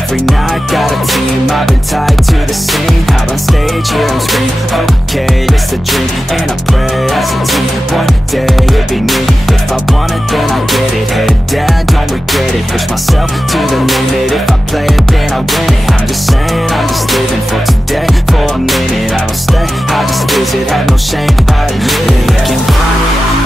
Every night, got a team. I've been tied to the scene. Out on stage, hear them scream. Okay, it's a dream. And I pray as a team One day, it'll be me. If I want it, then I get it. Head down, don't regret it. Push myself to the limit. If I play it, then I win it. I'm just saying, I'm just living for today. For a minute, I don't stay. I just visit, have no shame, I admit it. Looking right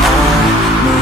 me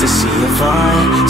To see if I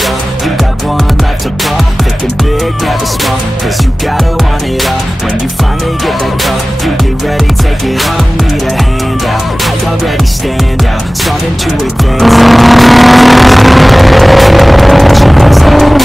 take it on Need a hand out, I already stand out. Starting to advance.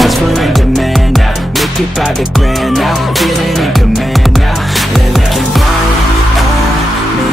Cause we're in demand now Make it by the grand now Feeling in command now. They're looking right at me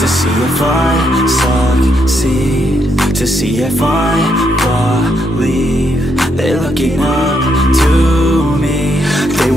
To see if I succeed. To see if I believe They're looking up to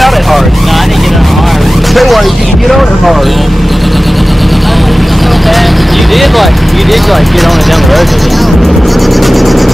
get on it hard. No, I didn't get on hard. Say why you didn't get on it hard. You did like, you did like get on it down the road.